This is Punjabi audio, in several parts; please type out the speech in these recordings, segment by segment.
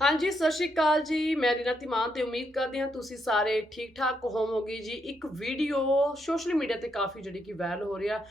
ਹਾਂਜੀ, ਸਤਿ ਸ਼੍ਰੀ ਅਕਾਲ ਜੀ। ਮੈਂ ਰੀਨਾ ਧੀਮਾਨ ਤੇ ਉਮੀਦ ਕਰਦੇ ਹਾਂ ਤੁਸੀਂ ਸਾਰੇ ਠੀਕ ਠਾਕ ਹੋਵੋਗੇ ਜੀ। ਇੱਕ ਵੀਡੀਓ ਸੋਸ਼ਲ ਮੀਡੀਆ ਤੇ ਕਾਫੀ ਜਿਹੜੀ ਕਿ ਵਾਇਰਲ ਹੋ ਰਿਹਾ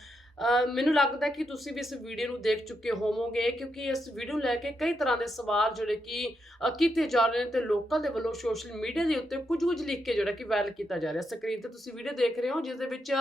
ਮੈਨੂੰ ਲੱਗਦਾ ਕਿ ਤੁਸੀਂ ਵੀ ਇਸ ਵੀਡੀਓ ਨੂੰ ਦੇਖ ਚੁੱਕੇ ਹੋਵੋਗੇ ਕਿਉਂਕਿ ਇਸ ਵੀਡੀਓ ਨੂੰ ਲੈ ਕੇ ਕਈ ਤਰ੍ਹਾਂ ਦੇ ਸਵਾਲ ਜਿਹੜੇ ਕਿ ਕੀਤੇ ਜਾ ਰਹੇ ਨੇ ਤੇ ਲੋਕਾਂ ਦੇ ਵੱਲੋਂ ਸੋਸ਼ਲ ਮੀਡੀਆ ਦੇ ਉੱਤੇ ਕੁਝ ਕੁਝ ਲਿਖ ਕੇ ਜਿਹੜਾ ਕਿ ਵਾਇਰਲ ਕੀਤਾ ਜਾ ਰਿਹਾ। ਸਕਰੀਨ ਤੇ ਤੁਸੀਂ ਵੀਡੀਓ ਦੇਖ ਰਹੇ ਹੋ, ਜਿਸ ਦੇ ਵਿੱਚ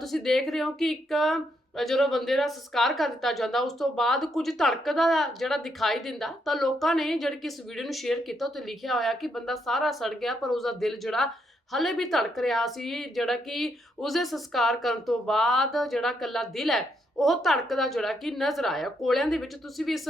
ਤੁਸੀਂ ਦੇਖ ਰਹੇ ਹੋ ਕਿ ਇੱਕ ਜਦੋਂ ਬੰਦੇ ਦਾ ਸੰਸਕਾਰ ਕਰ ਦਿੱਤਾ ਜਾਂਦਾ, ਉਸ ਤੋਂ ਬਾਅਦ ਕੁਝ ਧੜਕਦਾ ਜਿਹੜਾ ਦਿਖਾਈ ਦਿੰਦਾ, ਤਾਂ ਲੋਕਾਂ ਨੇ ਜਿਹੜੀ ਕਿ ਇਸ ਵੀਡੀਓ ਨੂੰ ਸ਼ੇਅਰ ਕੀਤਾ, ਉੱਤੇ ਲਿਖਿਆ ਹੋਇਆ ਕਿ ਬੰਦਾ ਸਾਰਾ ਸੜ ਗਿਆ, ਪਰ ਉਸ ਦਾ ਦਿਲ ਜਿਹੜਾ ਹਲੇ ਵੀ ਧੜਕ ਰਿਹਾ ਸੀ, ਜਿਹੜਾ ਕਿ ਉਸਦੇ ਸੰਸਕਾਰ ਕਰਨ ਤੋਂ ਬਾਅਦ ਜਿਹੜਾ ਕੱਲਾ ਦਿਲ ਹੈ, ਉਹ ਧੜਕਦਾ ਜਿਹੜਾ ਕਿ ਨਜ਼ਰ ਆਇਆ। ਕੋਲਿਆਂ ਦੇ ਵਿੱਚ ਤੁਸੀਂ ਵੀ ਇਸ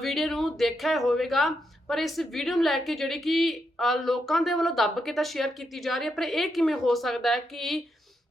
ਵੀਡੀਓ ਨੂੰ ਦੇਖਿਆ ਹੋਵੇਗਾ, ਪਰ ਇਸ ਵੀਡੀਓ ਨੂੰ ਲੈ ਕੇ ਜਿਹੜੀ ਕਿ ਲੋਕਾਂ ਦੇ ਵੱਲੋਂ ਦੱਬ ਕੇ ਤਾਂ ਸ਼ੇਅਰ ਕੀਤੀ ਜਾ ਰਹੀ ਹੈ, ਪਰ ਇਹ ਕਿਵੇਂ ਹੋ ਸਕਦਾ ਹੈ ਕਿ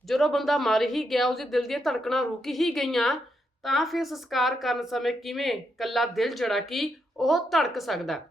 ਜਦੋਂ ਬੰਦਾ ਮਰ ਹੀ ਗਿਆ ਉਸਦੇ ਦਿਲ ਦੀਆਂ ਧੜਕਣਾਂ ਰੁਕ ਹੀ ਗਈਆਂ, ਤਾਂ ਫਿਰ ਸੰਸਕਾਰ ਕਰਨ ਸਮੇਂ ਕਿਵੇਂ ਕੱਲਾ ਦਿਲ ਜਿਹੜਾ ਕਿ, ਉਹ ਧੜਕ ਸਕਦਾ।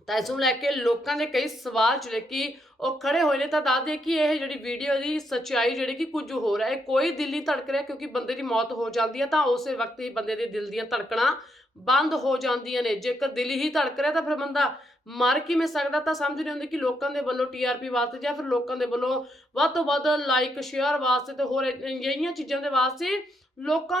ਤਾਂ ਇਸ ਨੂੰ ਲੈ ਕੇ ਲੋਕਾਂ ਦੇ ਕਈ ਸਵਾਲ ਜਿਹੜੇ ਕਿ ਉਹ ਖੜੇ ਹੋਏ ਨੇ। ਤਾਂ ਦੱਸ ਦੇ ਕਿ ਇਹ ਜਿਹੜੀ ਵੀਡੀਓ ਦੀ ਸੱਚਾਈ ਜਿਹੜੀ ਕਿ ਕੁਝ ਹੋ ਰਿਹਾ ਹੈ, ਕੋਈ ਦਿਲ ਨਹੀਂ ਧੜਕ ਰਿਹਾ ਕਿਉਂਕਿ ਬੰਦੇ ਦੀ ਮੌਤ ਹੋ ਜਾਂਦੀ ਹੈ, ਤਾਂ ਉਸੇ ਵਕਤ ਹੀ ਬੰਦੇ ਦੇ ਦਿਲ ਦੀਆਂ ਧੜਕਣਾ ਬੰਦ ਹੋ ਜਾਂਦੀਆਂ ਨੇ। ਜੇਕਰ ਦਿਲ ਹੀ ਧੜਕ ਰਿਹਾ ਤਾਂ ਫਿਰ ਬੰਦਾ ਮਰ ਕਿਵੇਂ ਸਕਦਾ? ਤਾਂ ਸਮਝ ਨਹੀਂ ਆਉਂਦੀ ਕਿ ਲੋਕਾਂ ਦੇ ਵੱਲੋਂ ਟੀਆਰਪੀ ਵਾਸਤੇ ਜਾਂ ਫਿਰ ਲੋਕਾਂ ਦੇ ਵੱਲੋਂ ਵੱਧ ਤੋਂ ਵੱਧ ਲਾਈਕ ਸ਼ੇਅਰ ਵਾਸਤੇ ਤੇ ਹੋਰ ਇਹੀਆਂ ਚੀਜ਼ਾਂ ਦੇ ਵਾਸਤੇ ਲੋਕਾਂ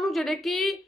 ਨੂੰ ਜਿਹੜੇ ਕਿ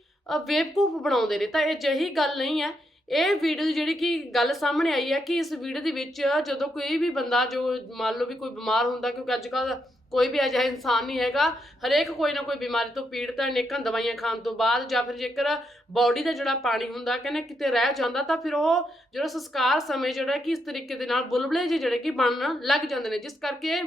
ਬੇਵਕੂਫ ਬਣਾਉਂਦੇ ਨੇ। ਤਾਂ ਇਹ ਜਹੀ ਗੱਲ ਨਹੀਂ ਹੈ ਇਹ ਵੀਡੀਓ ਦੀ ਜਿਹੜੀ ਕਿ ਗੱਲ ਸਾਹਮਣੇ ਆਈ ਹੈ ਕਿ ਇਸ ਵੀਡੀਓ ਦੇ ਵਿੱਚ ਜਦੋਂ ਕੋਈ ਵੀ ਬੰਦਾ ਜੋ ਮੰਨ ਲਓ ਵੀ ਕੋਈ ਬਿਮਾਰ ਹੁੰਦਾ, ਕਿਉਂਕਿ ਅੱਜ ਕੱਲ ਕੋਈ ਵੀ ਅਜਿਹਾ ਇਨਸਾਨ ਨਹੀਂ ਹੈਗਾ, ਹਰੇਕ ਕੋਈ ਨਾ ਕੋਈ ਬਿਮਾਰੀ ਤੋਂ ਪੀੜਤ ਹੈ ਅਨੇਕਾਂ ਦਵਾਈਆਂ ਖਾਣ ਤੋਂ ਬਾਅਦ ਜਾਂ ਫਿਰ ਜੇਕਰ ਬਾਡੀ ਦਾ ਜਿਹੜਾ ਪਾਣੀ ਹੁੰਦਾ, ਕਹਿੰਦੇ ਕਿਤੇ ਰਹਿ ਜਾਂਦਾ, ਤਾਂ ਫਿਰ ਉਹ ਜਿਹੜਾ ਸੰਸਕਾਰ ਸਮੇਂ ਜਿਹੜਾ ਕਿ ਇਸ ਤਰੀਕੇ ਦੇ ਨਾਲ ਬੁਲਬਲੇ ਜਿਹੇ ਜਿਹੜੇ ਕਿ ਬਣਨ ਲੱਗ ਜਾਂਦੇ ਨੇ, ਜਿਸ ਕਰਕੇ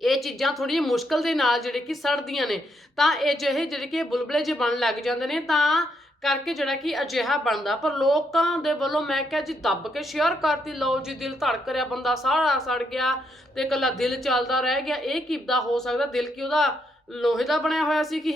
ਇਹ ਚੀਜ਼ਾਂ ਥੋੜ੍ਹੀਆਂ ਮੁਸ਼ਕਲ ਦੇ ਨਾਲ ਜਿਹੜੇ ਕਿ ਸੜਦੀਆਂ ਨੇ, ਤਾਂ ਇਹ ਜਿਹੇ ਜਿਹੜੇ ਕਿ ਬੁਲਬਲੇ ਜੇ ਬਣ ਲੱਗ ਜਾਂਦੇ ਨੇ, ਤਾਂ ਕਰਕੇ ਜਿਹੜਾ ਕਿ ਅਜਿਹਾ ਬਣਦਾ। ਪਰ ਲੋਕਾਂ ਦੇ ਵੱਲੋਂ ਮੈਂ ਕਿਹਾ ਜੀ, ਦੱਬ ਕੇ ਸ਼ੇਅਰ ਕਰਤੀ। ਲਓ ਜੀ, ਦਿਲ ਧੜਕ ਰਿਹਾ, ਬੰਦਾ ਸਾਰਾ ਸੜ ਗਿਆ ਤੇ ਇਕੱਲਾ ਦਿਲ ਚੱਲਦਾ ਰਹਿ ਗਿਆ। ਇਹ ਕਿੱਦਾਂ ਹੋ ਸਕਦਾ? ਦਿਲ ਕੀ ਉਹਦਾ ਲੋਹੇ ਦਾ ਬਣਿਆ ਹੋਇਆ ਸੀ ਕਿ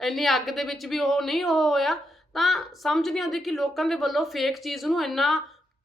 ਇੰਨੀ ਅੱਗ ਦੇ ਵਿੱਚ ਵੀ ਉਹ ਨਹੀਂ ਉਹ ਹੋਇਆ? ਤਾਂ ਸਮਝ ਨਹੀਂ ਆਉਂਦੀ ਕਿ ਲੋਕਾਂ ਦੇ ਵੱਲੋਂ ਫੇਕ ਚੀਜ਼ ਨੂੰ ਇੰਨਾ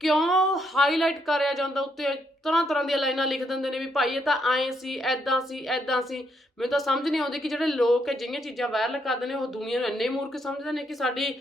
ਕਿਉਂ ਹਾਈਲਾਈਟ ਕਰਿਆ ਜਾਂਦਾ ਉੱਤੇ? ਤਰ੍ਹਾਂ ਤਰ੍ਹਾਂ ਦੀਆਂ ਲਾਈਨਾਂ ਲਿਖ ਦਿੰਦੇ ਨੇ ਵੀ ਭਾਈ ਇਹ ਤਾਂ ਐਂ ਸੀ ਐਦਾਂ ਸੀ ਐਦਾਂ ਸੀ। ਮੈਨੂੰ ਤਾਂ ਸਮਝ ਨਹੀਂ ਆਉਂਦੀ ਕਿ ਜਿਹੜੇ ਲੋਕ ਹੈ, ਜਿਹੀਆਂ ਚੀਜ਼ਾਂ ਵਾਇਰਲ ਕਰਦੇ ਨੇ, ਉਹ ਦੁਨੀਆ ਨੂੰ ਇੰਨੇ ਮੂਰਖ ਸਮਝਦੇ ਨੇ ਕਿ ਸਾਡੀ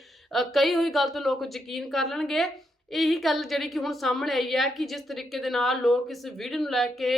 ਕਈ ਹੋਈ ਗੱਲ ਤੇ ਲੋਕ ਯਕੀਨ ਕਰ ਲੈਣਗੇ। ਇਹੀ ਗੱਲ ਜਿਹੜੀ ਕਿ ਹੁਣ ਸਾਹਮਣੇ ਆਈ ਹੈ ਕਿ ਜਿਸ ਤਰੀਕੇ ਦੇ ਨਾਲ ਲੋਕ ਇਸ ਵੀਡੀਓ ਨੂੰ ਲੈ ਕੇ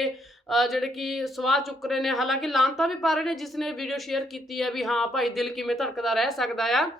ਜਿਹੜੇ ਕਿ ਸਵਾਹ ਚੁੱਕ ਰਹੇ ਨੇ, ਹਾਲਾਂਕਿ ਲਾਂਤਾ ਵੀ ਪਾ ਰਹੇ ਨੇ, ਜਿਸ ਨੇ ਵੀਡੀਓ ਸ਼ੇਅਰ ਕੀਤੀ ਹੈ ਵੀ ਹਾਂ ਭਾਈ ਦਿਲ ਕਿਵੇਂ ਧੜਕਦਾ ਰਹਿ ਸਕਦਾ ਆ।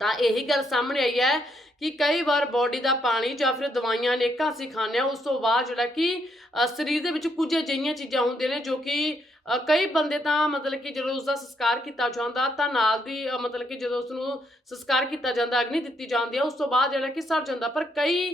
ਤਾਂ ਇਹੀ ਗੱਲ ਸਾਹਮਣੇ ਆਈ ਹੈ ਕਿ ਕਈ ਵਾਰ ਬਾਡੀ ਦਾ ਪਾਣੀ ਜਾਂ ਫਿਰ ਦਵਾਈਆਂ ਅਨੇਕਾਂ ਅਸੀਂ ਖਾਂਦੇ ਹਾਂ, ਉਸ ਤੋਂ ਬਾਅਦ ਜਿਹੜਾ ਕਿ ਸਰੀਰ ਦੇ ਵਿੱਚ ਕੁਝ ਅਜਿਹੀਆਂ ਚੀਜ਼ਾਂ ਹੁੰਦੀਆਂ ਨੇ ਜੋ ਕਿ ਕਈ ਬੰਦੇ ਤਾਂ ਮਤਲਬ ਕਿ ਜਦੋਂ ਉਸ ਦਾ ਸੰਸਕਾਰ ਕੀਤਾ ਜਾਂਦਾ ਤਾਂ ਨਾਲ ਦੀ ਮਤਲਬ ਕਿ ਜਦੋਂ ਉਸ ਨੂੰ ਸੰਸਕਾਰ ਕੀਤਾ ਜਾਂਦਾ, ਅਗਨੀ ਦਿੱਤੀ ਜਾਂਦੀ ਹੈ ਉਸ ਤੋਂ ਬਾਅਦ ਜਿਹੜਾ ਕਿ ਸੜ ਜਾਂਦਾ। ਪਰ ਕਈ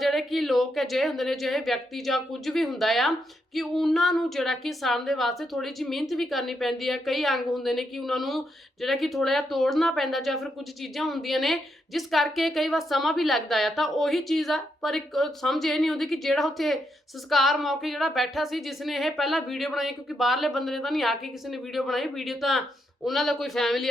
ਜਿਹੜੇ ਕਿ ਲੋਕ ਅਜਿਹੇ ਹੁੰਦੇ ਨੇ, ਜਿਹੇ ਵਿਅਕਤੀ ਜਾਂ ਕੁਝ ਵੀ ਹੁੰਦਾ ਆ, ਕਿ ਉਹਨਾਂ ਨੂੰ ਜਿਹੜਾ ਕਿ ਸੜਨ ਦੇ ਵਾਸਤੇ ਥੋੜੀ ਜਿਹੀ ਮਿਹਨਤ ਵੀ ਕਰਨੀ ਪੈਂਦੀ ਹੈ ਕਈ ਅੰਗ ਹੁੰਦੇ ਨੇ ਕਿ ਉਹਨਾਂ ਨੂੰ ਜਿਹੜਾ ਕਿ ਥੋੜਾ ਜਿਹਾ ਤੋੜਨਾ ਪੈਂਦਾ ਜਾਂ ਫਿਰ ਕੁਝ ਚੀਜ਼ਾਂ ਹੁੰਦੀਆਂ ਨੇ, ਜਿਸ ਕਰਕੇ ਕਈ ਵਾਰ ਸਮਾਂ ਵੀ ਲੱਗਦਾ ਆ। ਤਾਂ ਉਹੀ ਚੀਜ਼ ਆ, ਪਰ ਇੱਕ ਸਮਝ ਇਹ ਨਹੀਂ ਆਉਂਦੀ ਕਿ ਜਿਹੜਾ ਉੱਥੇ ਸੰਸਕਾਰ ਮੌਕੇ ਜਿਹੜਾ ਬੈਠਾ ਸੀ, ਜਿਸ ਨੇ ਇਹ ਪਹਿਲਾਂ ਵੀਡੀਓ ਬਣਾਈ ਕਿਉਂਕਿ ਬਾਹਰ ਬਾਹਰਲੇ ਬੰਦੇ ਨੇ ਤਾਂ ਨਹੀਂ ਆ ਕੇ ਕਿਸੇ ਨੇ ਵੀਡੀਓ ਬਣਾਈ। ਵੀਡੀਓ ਤਾਂ ਉਹਨਾਂ ਦਾ ਕੋਈ ਫੈਮਿਲੀ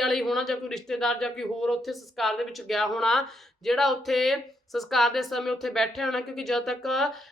ਵਾਲਾ ਹੀ ਹੋਣਾ ਜਾਂ ਕੋਈ ਰਿਸ਼ਤੇਦਾਰ ਜਾਂ ਕੋਈ ਹੋਰ ਉੱਥੇ ਸੰਸਕਾਰ ਦੇ ਵਿੱਚ ਗਿਆ ਹੋਣਾ, ਜਿਹੜਾ ਉੱਥੇ ਸੰਸਕਾਰ ਦੇ ਸਮੇਂ ਉੱਥੇ ਬੈਠੇ ਹੋਣਾ, ਕਿਉਂਕਿ ਜਦ ਤੱਕ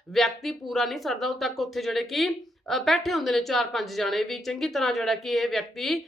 ਵਿਅਕਤੀ ਪੂਰਾ ਨਹੀਂ ਸਰਦਾ, ਉਦ ਤੱਕ ਉੱਥੇ ਜਿਹੜੇ ਕਿ ਬੈਠੇ ਹੁੰਦੇ ਨੇ ਚਾਰ ਪੰਜ ਜਾਣੇ ਵੀ, ਚੰਗੀ ਤਰ੍ਹਾਂ ਜਿਹੜਾ ਕਿ ਇਹ ਵਿਅਕਤੀ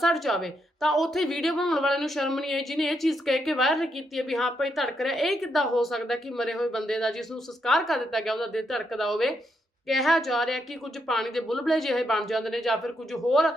ਸੜ ਜਾਵੇ। ਤਾਂ ਉੱਥੇ ਵੀਡੀਓ ਬਣਾਉਣ ਵਾਲੇ ਨੂੰ ਸ਼ਰਮ ਨਹੀਂ ਆਈ, ਜਿਹਨੇ ਇਹ ਚੀਜ਼ ਕਹਿ ਕੇ ਵਾਇਰਲ ਕੀਤੀ ਹੈ ਵੀ ਹਾਂ ਭਾਈ ਧੜਕ ਰਿਹਾ, ਇਹ ਕਿੱਦਾਂ ਹੋ ਸਕਦਾ ਕਿ ਮਰੇ ਹੋਏ ਬੰਦੇ ਦਾ, ਜਿਸ ਨੂੰ ਸੰਸਕਾਰ ਕਰ ਦਿੱਤਾ ਗਿਆ, ਉਹਦਾ ਦਿਲ ਧੜਕਦਾ ਹੋਵੇ ਕਿਹਾ ਜਾ ਰਿਹਾ ਕਿ ਕੁਝ ਪਾਣੀ ਦੇ ਬੁਲਬੁਲੇ ਜਿਹੇ ਬਣ ਜਾਂਦੇ ਨੇ ਜਾਂ ਫਿਰ ਕੁਝ ਹੋਰ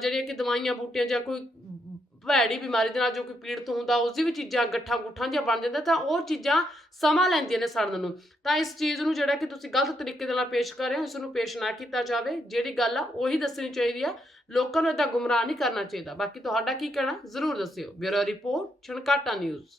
ਜਿਹੜੀਆਂ ਕਿ ਦਵਾਈਆਂ, ਬੂਟੀਆਂ ਜਾਂ ਕੋਈ ਭੈੜੀ ਬਿਮਾਰੀ ਦੇ ਨਾਲ ਜੋ ਕੋਈ ਪੀੜਤ ਹੁੰਦਾ, ਉਸ ਦੀ ਵੀ ਚੀਜ਼ਾਂ ਗੱਠਾਂ ਗੁੱਠਾਂ ਦੀਆਂ ਬਣ ਜਾਂਦਾ ਤਾਂ ਉਹ ਚੀਜ਼ਾਂ ਸਮਾਂ ਲੈਂਦੀਆਂ ਨੇ ਸੜਨ ਨੂੰ। ਤਾਂ ਇਸ ਚੀਜ਼ ਨੂੰ ਜਿਹੜਾ ਕਿ ਤੁਸੀਂ ਗਲਤ ਤਰੀਕੇ ਦੇ ਨਾਲ ਪੇਸ਼ ਕਰ ਰਹੇ ਹੋ, ਇਸ ਨੂੰ ਪੇਸ਼ ਨਾ ਕੀਤਾ ਜਾਵੇ। ਜਿਹੜੀ ਗੱਲ ਆ, ਉਹੀ ਦੱਸਣੀ ਚਾਹੀਦੀ ਆ। ਲੋਕਾਂ ਨੂੰ ਇਦਾਂ ਗੁੰਮਰਾਹ ਨਹੀਂ ਕਰਨਾ ਚਾਹੀਦਾ। ਬਾਕੀ ਤੁਹਾਡਾ ਕੀ ਕਹਿਣਾ? ਜ਼ਰੂਰ ਦੱਸਿਓ। Bureau report, Chhankata news.